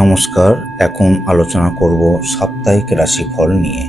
নমস্কার, এখন আলোচনা করব সাপ্তাহিক রাশিফল নিয়ে।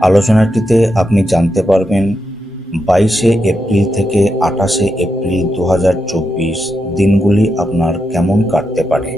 আলোচনাটিতে আপনি জানতে পারবেন, বাইশে এপ্রিল থেকে আঠাশে এপ্রিল দু হাজার চব্বিশ দিনগুলি আপনার কেমন কাটতে পারে।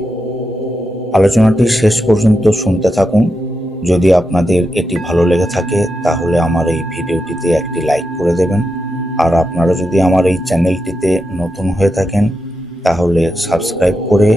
আলোচনাটি শেষ পর্যন্ত শুনতে থাকুন। যদি আপনাদের এটি ভালো লেগে থাকে, তাহলে আমার এই ভিডিওটিতে একটি লাইক করে দেবেন। আর আপনারা যদি আমার এই চ্যানেলটিতে নতুন হয়ে থাকেন, তাহলে সাবস্ক্রাইব করে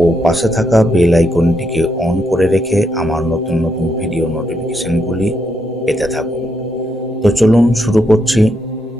ও পাশে থাকা বেল আইকনটিকে অন করে রেখে আমার নতুন নতুন ভিডিও নোটিফিকেশনগুলি পেতে থাকুন। তো চলুন শুরু করছি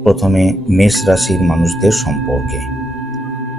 প্রথমে মেষ রাশির মানুষদের সম্পর্কে।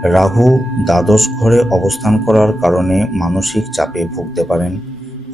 রাহু দ্বাদশ ঘরে অবস্থান করার কারণে মানসিক চাপে ভুগতে পারেন।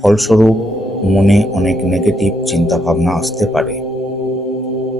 ফলস্বরূপ মনে অনেক নেগেটিভ চিন্তাভাবনা আসতে পারে।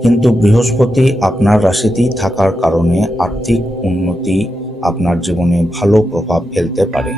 কিন্তু বৃহস্পতি আপনার রাশিতেই থাকার কারণে আর্থিক উন্নতি আপনার জীবনে ভালো প্রভাব ফেলতে পারে।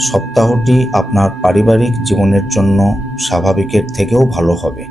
সপ্তাহটি আপনার পারিবারিক জীবনের জন্য স্বাভাবিকের থেকেও ভালো হবে।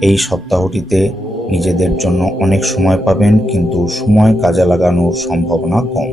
এই সপ্তাহটিতে নিজেদের জন্য অনেক সময় পাবেন, কিন্তু সময় কাজে লাগানোর সম্ভাবনা কম।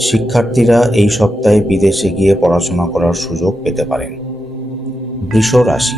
শিক্ষার্থীরা এই সপ্তাহে বিদেশে গিয়ে পড়াশোনা করার সুযোগ পেতে পারেন। বৃষ রাশি।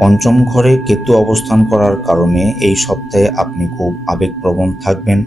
পঞ্চম ঘরে কেতু অবস্থান করার কারণে এই সপ্তাহে আপনি খুব আবেগপ্রবণ থাকবেন।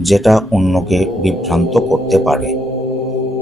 যেটা অন্যকে বিভ্রান্ত করতে পারে।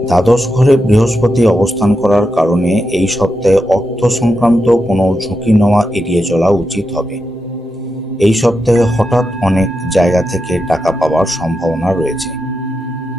দ্বাদশ ঘরে বৃহস্পতি অবস্থান করার কারণে এই সপ্তাহে অর্থ সংক্রান্ত কোনো ঝুঁকি নেওয়া এড়িয়ে চলা উচিত হবে। এই সপ্তাহে হঠাৎ অনেক জায়গা থেকে টাকা পাওয়ার সম্ভাবনা রয়েছে।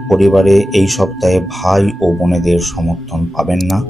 পরিবারে এই সপ্তাহে ভাই ও বোনেদের সমর্থন পাবেন না।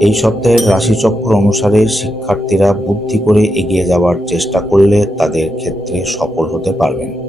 এই সপ্তাহের রাশিচক্র অনুসারে শিক্ষার্থীরা বুদ্ধি করে এগিয়ে যাওয়ার চেষ্টা করলে তাদের ক্ষেত্রে সফল হতে পারবেন।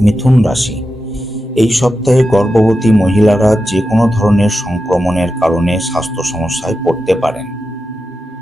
মিথুন রাশি। এই সপ্তাহে গর্ভবতী মহিলারা যে কোনো ধরনের সংক্রমণের কারণে স্বাস্থ্য সমস্যায় পড়তে পারেন।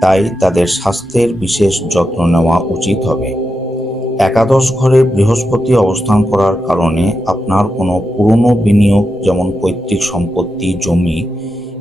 তাই তাদের স্বাস্থ্যের বিশেষ যত্ন নেওয়া উচিত হবে। একাদশ ঘরে বৃহস্পতি অবস্থান করার কারণে আপনার কোনো পুরনো বিনিয়োগ, যেমন পৈতৃক সম্পত্তি, জমি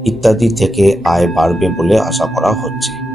ইত্যাদি থেকে আয় বাড়বে বলে আশা করা হচ্ছে।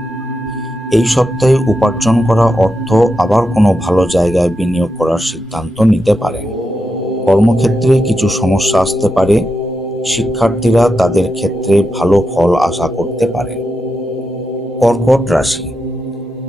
এই সপ্তাহে উপার্জন করা অর্থ আবার কোনো ভালো জায়গায় বিনিয়োগ করার সিদ্ধান্ত নিতে পারেন কর্মক্ষেত্রে কিছু সমস্যা আসতে পারে। শিক্ষার্থীরা তাদের ক্ষেত্রে ভালো ফল আশা করতে পারেন কর্কট রাশি।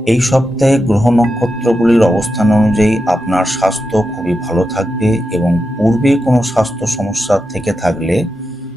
এই সপ্তাহে গ্রহ নক্ষত্রগুলির অবস্থান অনুযায়ী আপনার স্বাস্থ্য খুবই ভালো থাকবে এবং পূর্বে কোনো স্বাস্থ্য সমস্যা থেকে থাকলে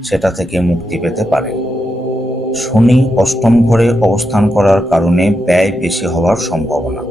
সেটা থেকে মুক্তি পেতে পারেন। শনি অষ্টম ঘরে অবস্থান করার কারণে ব্যয় বেশি হওয়ার সম্ভাবনা।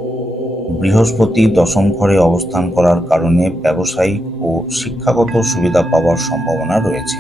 বৃহস্পতি দশম ঘরে অবস্থান করার কারণে ব্যবসায়িক ও শিক্ষাগত সুবিধা পাওয়ার সম্ভাবনা রয়েছে।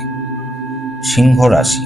সিংহ রাশি।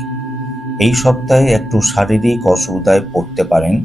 এই সপ্তাহে একটু শারীরিক অসুবিধায় পড়তে পারেন।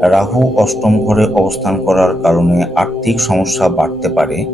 রাহু অষ্টম ঘরে অবস্থান করার কারণে আর্থিক সমস্যা বাড়তে পারে।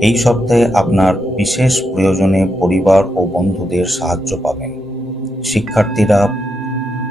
এই সপ্তাহে আপনার বিশেষ প্রয়োজনে পরিবার ও বন্ধুদের সাহায্য পাবেন। শিক্ষার্থীরা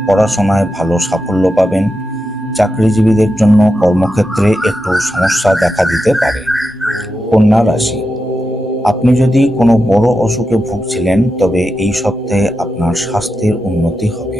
পড়াশোনায় ভালো সাফল্য পাবেন। চাকরিজীবীদের জন্য কর্মক্ষেত্রে একটু সমস্যা দেখা দিতে পারে। কন্যা রাশি, আপনি যদি কোনো বড় অসুখে ভুগছিলেন, তবে এই সপ্তাহে আপনার স্বাস্থ্যের উন্নতি হবে।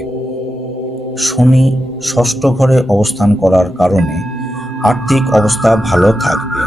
শনি ষষ্ঠ ঘরে অবস্থান করার কারণে আর্থিক অবস্থা ভালো থাকবে।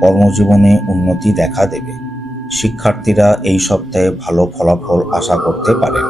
কর্মজীবনে উন্নতি দেখা দেবে। শিক্ষার্থীরা এই সপ্তাহে ভালো ফলাফল আশা করতে পারেন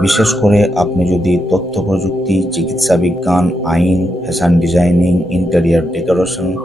বিশেষ করে আপনি যদি তথ্য প্রযুক্তি, চিকিৎসা বিজ্ঞান, আইন ফ্যাশন ডিজাইনিং ইন্টেরিয়ার ডেকোরেশন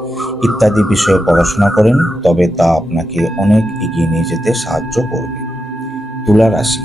ইত্যাদি বিষয়ে পড়াশোনা করেন, তবে তা আপনাকে অনেক এগিয়ে নিয়ে যেতে সাহায্য করবে। তুলা রাশি।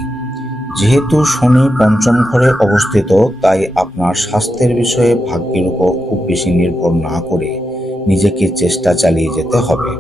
যেহেতু শনি পঞ্চম ঘরে অবস্থিত, তাই আপনার স্বাস্থ্যের বিষয়ে ভাগ্যের উপর খুব বেশি নির্ভর না করে নিজেকে চেষ্টা চালিয়ে যেতে হবে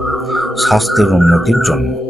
স্বাস্থ্যের উন্নতির জন্য।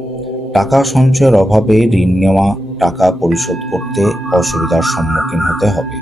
টাকা সঞ্চয়ের অভাবে ঋণ নেওয়া, টাকা পরিশোধ করতে অসুবিধার সম্মুখীন হতে হবে।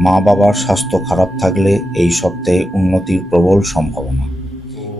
মা বাবার স্বাস্থ্য খারাপ থাকলে এই সপ্তাহে উন্নতির প্রবল সম্ভাবনা।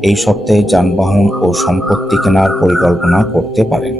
এই সপ্তাহে যানবাহন ও সম্পত্তি কেনার পরিকল্পনা করতে পারেন।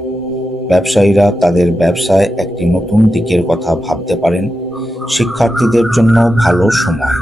ব্যবসায়ীরা তাদের ব্যবসায় একটি নতুন দিকের কথা ভাবতে পারেন। শিক্ষার্থীদের জন্য ভালো সময়।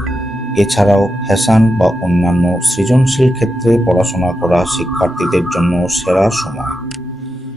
এছাড়াও ফ্যাশন বা অন্যান্য সৃজনশীল ক্ষেত্রে পড়াশোনা করা শিক্ষার্থীদের জন্য সেরা সময়।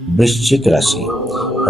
বৃশ্চিক রাশি।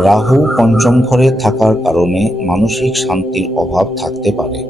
রাহু পঞ্চম ঘরে থাকার কারণে মানসিক শান্তির অভাব থাকতে পারে।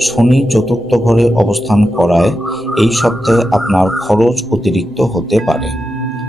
শনি চতুর্থ ঘরে অবস্থান করায় এই সপ্তাহে আপনার খরচ অতিরিক্ত হতে পারে।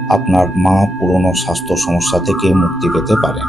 আপনার মা পুরনো স্বাস্থ্য সমস্যা থেকে মুক্তি পেতে পারেন।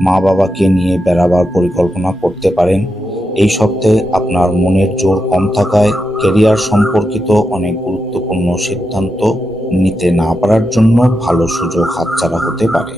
মা বাবাকে নিয়ে বেড়াবার পরিকল্পনা করতে পারেন। এই সপ্তাহে আপনার মনের জোর কম থাকায় কেরিয়ার সম্পর্কিত অনেক গুরুত্বপূর্ণ সিদ্ধান্ত নিতে না পারার জন্য ভালো সুযোগ হাতছাড়া হতে পারে।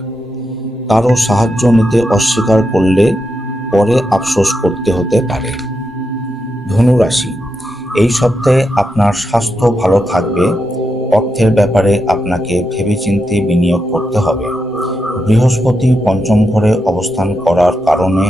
কারও সাহায্য নিতে অস্বীকার করলে পরে আফসোস করতে হতে পারে। ধনুরাশি, এই সপ্তাহে আপনার স্বাস্থ্য ভালো থাকবে। অর্থের ব্যাপারে আপনাকে ভেবেচিন্তে বিনিয়োগ করতে হবে। বৃহস্পতি পঞ্চম ঘরে অবস্থান করার কারণে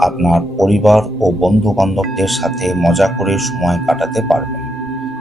আপনার পরিবার ও বন্ধু বান্ধবদের সাথে মজা করে সময় কাটাতে পারবেন।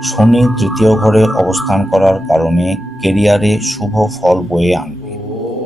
শনি তৃতীয় ঘরে অবস্থান করার কারণে কেরিয়ারে শুভ ফল বয়ে আনবে।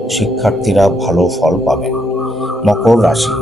শিক্ষার্থীরা ভালো ফল পাবেন। মকর রাশি।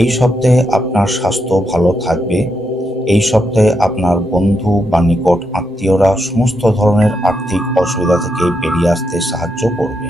এই সপ্তাহে আপনার স্বাস্থ্য ভালো থাকবে। এই সপ্তাহে আপনার বন্ধু বা নিকট আত্মীয়রা সমস্ত ধরনের আর্থিক অসুবিধা থেকে বেরিয়ে আসতে সাহায্য করবে।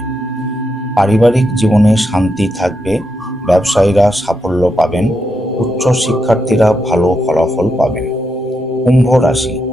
পারিবারিক জীবনে শান্তি থাকবে। ব্যবসায়ীরা সাফল্য পাবেন। উচ্চ শিক্ষার্থীরা ভালো ফলাফল পাবেন। কুম্ভ রাশি।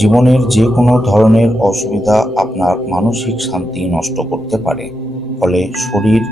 জীবনের যে কোনো ধরনের অসুবিধা আপনার মানসিক শান্তি নষ্ট করতে পারে, ফলে শরীর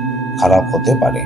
খারাপ হতে পারে।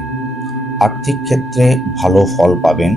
আর্থিক ক্ষেত্রে ভালো ফল পাবেন।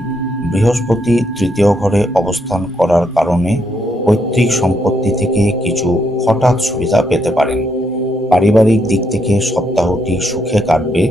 বৃহস্পতি তৃতীয় ঘরে অবস্থান করার কারণে পৈতৃক সম্পত্তি থেকে কিছু হঠাৎ সুবিধা পেতে পারেন। পারিবারিক দিক থেকে সপ্তাহটি সুখে কাটবে।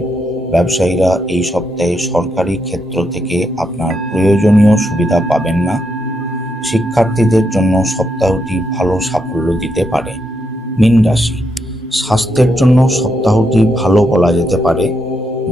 ব্যবসায়ীরা এই সপ্তাহে সরকারি ক্ষেত্র থেকে আপনার প্রয়োজনীয় সুবিধা পাবেন না। শিক্ষার্থীদের জন্য সপ্তাহটি ভালো সাফল্য দিতে পারে। মীন রাশি। স্বাস্থ্যের জন্য সপ্তাহটি ভালো বলা যেতে পারে।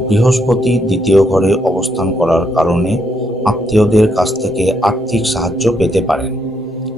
বৃহস্পতি দ্বিতীয় ঘরে অবস্থান করার কারণে আত্মীয়দের কাছ থেকে আর্থিক সাহায্য পেতে পারেন।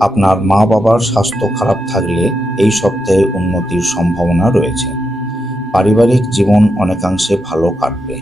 আপনার মা বাবার স্বাস্থ্য খারাপ থাকলে এই সপ্তাহে উন্নতির সম্ভাবনা রয়েছে। পারিবারিক জীবন অনেকাংশে ভালো কাটবে।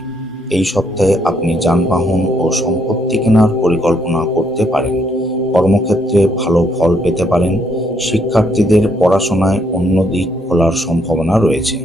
এই সপ্তাহে আপনি যানবাহন ও সম্পত্তি কেনার পরিকল্পনা করতে পারেন। কর্মক্ষেত্রে ভালো ফল পেতে পারেন, শিক্ষার্থীদের পড়াশোনায় অন্য দিক খোলার সম্ভাবনা রয়েছে।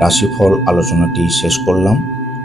রাশিফল আলোচনাটি শেষ করলাম।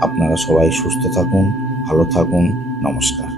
আপনারা সবাই সুস্থ থাকুন, ভালো থাকুন, নমস্কার।